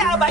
Shabba